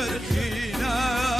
فرحينا